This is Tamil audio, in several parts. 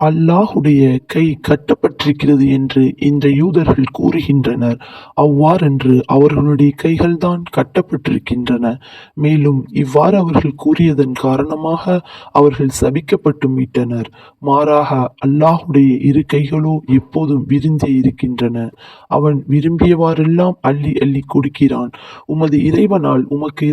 அல்லாஹுடைய கை கட்டப்பட்டிருக்கிறது என்று இந்த யூதர்கள் கூறுகின்றனர். அவ்வாறன்று அவர்களுடைய கைகள்தான் கட்டப்பட்டிருக்கின்றன. மேலும் இவ்வாறு அவர்கள் கூறியதன் காரணமாக அவர்கள் சபிக்கப்பட்டும் விட்டனர். மாறாக அல்லாஹுடைய இரு கைகளோ எப்போதும் விரிந்தே இருக்கின்றன. அவன் விரும்பியவாறெல்லாம் அள்ளி அள்ளி கொடுக்கிறான். உமது இறைவனால் உமக்கு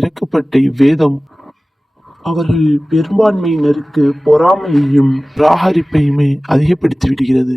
இறக்கப்பட்ட இவ்வேதம் அவர்கள் பெரும்பான்மையினருக்கு பொறாமையையும் ராகரிப்பையுமே அதிகப்படுத்தி விடுகிறது.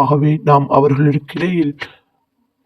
ஆகவே நாம் அவர்களுக்கிடையில்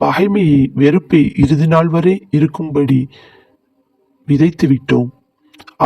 பகைமையை வெறுப்பை இறுதி நாள் வரை இருக்கும்படி விதைத்து விட்டோம்.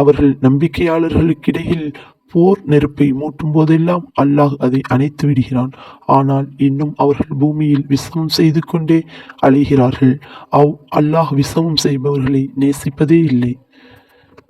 அவர்கள் நம்பிக்கையாளர்களுக்கிடையில் போர் நெருப்பை மூட்டும் போதெல்லாம் அல்லாஹ் அதை அணைத்து விடுகிறான். ஆனால் இன்னும் அவர்கள் பூமியில் விசமம் செய்து கொண்டே அழைகிறார்கள் அவ் அல்லாஹ் விசமம் செய்பவர்களை நேசிப்பதே இல்லை.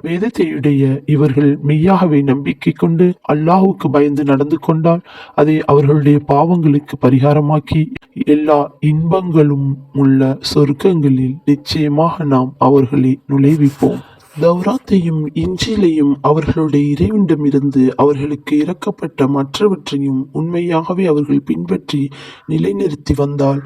வேதத்தையுடைய இவர்கள் மெய்யாகவே நம்பிக்கை கொண்டு அல்லாஹுக்கு பயந்து நடந்து கொண்டால் அதை அவர்களுடைய பாவங்களுக்கு பரிகாரமாக்கி எல்லா இன்பங்களும் உள்ள சொர்க்கங்களில் நிச்சயமாக நாம் அவர்களை நுழைவிப்போம். தௌராத்தையும் இஞ்சிலையும் அவர்களுடைய இறைவனிடமிருந்து அவர்களுக்கு இறக்கப்பட்ட மற்றவற்றையும் உண்மையாகவே அவர்கள் பின்பற்றி நிலைநிறுத்தி வந்தால்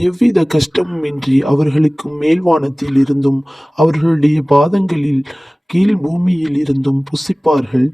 எவ்வித கஷ்டமும் இன்றி அவர்களுக்கு மேல்வானத்தில் இருந்தும் அவர்களுடைய பாதங்களில் கீழ் பூமியில் இருந்தும் புசிப்பார்கள்.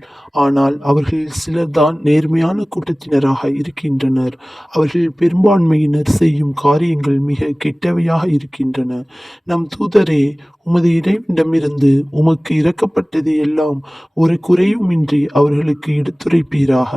ஆனால் அவர்களில் சிலர்தான் நேர்மையான கூட்டத்தினராக இருக்கின்றனர். அவர்கள் பெரும்பான்மையினர் செய்யும் காரியங்கள் மிக கெட்டவையாக இருக்கின்றன. நம் தூதரே உமது இறைவனிடமிருந்து உமக்கு இறக்கப்பட்டது எல்லாம் ஒரு குறையுமின்றி அவர்களுக்கு எடுத்துரைப்பீராக.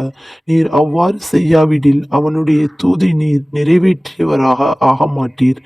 நீர் அவ்வாறு செய்யாவிடில் அவனுடைய தூதை நீர் நிறைவேற்றியவராக ஆக மாட்டீர்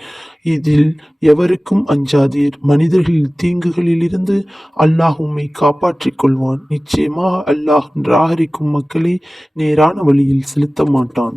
இதில் எவருக்கும் அஞ்சாதீர். மனிதர்கள் தீங்குகளிலிருந்து அல்லாஹ் உம்மை காப்பாற்றிக் கொள்வான் நிச்சயமாக அல்லாஹ் நிராகரிக்கும் மக்களை நேரான வழியில் செலுத்த மாட்டான்.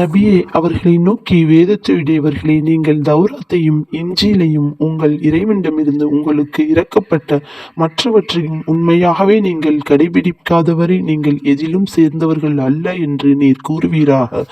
நபியே அவர்களை நோக்கி வேதத்தையுடையவர்களே நீங்கள் தௌராத்தையும் எஞ்சியிலையும் உங்கள் இறைவனிடமிருந்து உங்களுக்கு இறக்கப்பட்ட மற்றவற்றையும் உண்மையாகவே நீங்கள் கடைபிடிக்காதவரை நீங்கள் எதிலும் சேர்ந்தவர்கள் அல்ல என்று நீர் கூறுவீராக.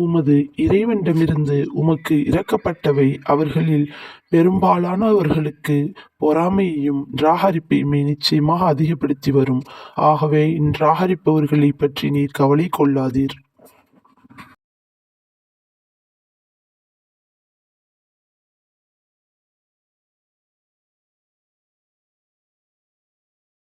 உமது இறைவனிடமிருந்து உமக்கு இறக்கப்பட்டவை அவர்களில் பெரும்பாலானவர்களுக்கு பொறாமையையும் நிராகரிப்பையுமே நிச்சயமாக அதிகப்படுத்தி வரும். ஆகவே இந்நிராகரிப்பவர்களைப் பற்றி நீர் கவலை கொள்ளாதீர்.